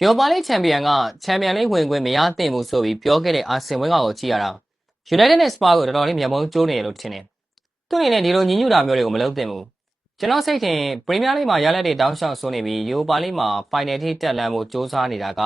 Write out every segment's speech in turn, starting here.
ယူရိုပါလိချန်ပီယံကချန်ပီယံလိဝင်ခွင့်မရသင့်ဘူးဆိုပြီးပြောခဲ့တဲ့အာဆင်ဝင်းကောင်ကိုကြည့်ရတာ United နဲ့ Spurs ကိုတော်တော်လေးမျက်မှောင်းကျိုးနေတယ်လို့ထင်တယ်။သူ့အနေနဲ့ဒီလိုညီညွတ်တာမျိုးတွေကိုမလုပ်သင့်ဘူး။ကျွန်တော်စိတ်ထင်ပရီးမီးယားလိမှာရလက်တွေတောင်းလျှောက်ဆိုနေပြီးယူရိုပါလိမှာဖိုင်နယ်ထိတက်လန်းဖို့စ조사နေတာက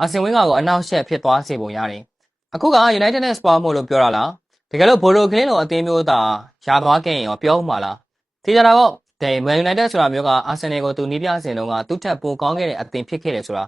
အာဆင်ဝင်းကောင်ကိုအနောက်ရှက်ဖြစ်သွားစေပုံရတယ်။အခုက United နဲ့ Spurs မို့လို့ပြောတာလား။တကယ်လို့ဘိုရိုကလင်းလိုအသင်းမျိုးသာရသွားခဲ့ရင်ရောပြောဦးမှာလား။ဒီကြတာတော့ ဒဲ Man United ဆိုတာမျိုးကအာဆင်နယ်ကိုသူနီးပြစင်တုန်းကသူ့ထက်ပိုကောင်းခဲ့တဲ့အသင်းဖြစ်ခဲ့တယ်ဆိုတာ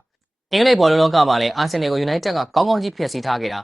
အင်္ဂလိပ်ဘောလုံးလောကမှာလည်းအာဆင်နယ်ကို United ကကောင်းကောင်းကြီးဖျက်ဆီးထားခဲ့တာ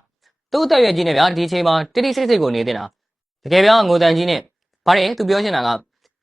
သူ့အသက်အရွယ်ကြီးနဲ့ဗျာဒီအချိန်မှာတိတိစိတ်စိတ်ကိုနေတင်တာတကယ်ဗျာငိုတန်ကြီးနဲ့ဗါတယ်သူပြောချင်တာက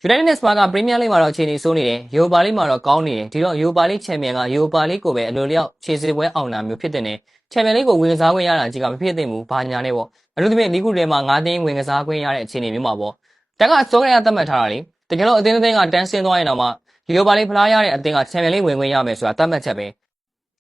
United နဲ့ Spurs က Premier League မှာတော့အခြေအနေဆိုးနေတယ် Europa League မှာတော့ကောင်းနေတယ်ဒီတော့ Europa League Champion က Europa League ကိုပဲအလိုလျောက်ခြေစစ်ပွဲအောင်တာမျိုးဖြစ်တဲ့နဲ့ Champion League ကိုဝင်ကစားခွင့်ရတာကြီးကမဖြစ်သင့်ဘူးဘာညာနဲ့ပေါ့အထူးသဖြင့်လီဂူထဲမှာ9သင်းဝင်ကစားခွင့်ရတဲ့အခြေအနေမျိုးမှာပေါ့တက်ကစောကရသတ်မှတ်ထားတာလေ တကယ်လို့အသင်းတစ်သင်းကတန်းဆင်းသွားရင်တော့မှ Europa League ဖလားရတဲ့အသင်းက Champion League ဝင်ခွင့်ရမယ်ဆိုတာသတ်မှတ်ချက်ပဲ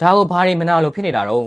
ဒါကိုဘာတွေမနာလို့ဖြစ်နေတာတော့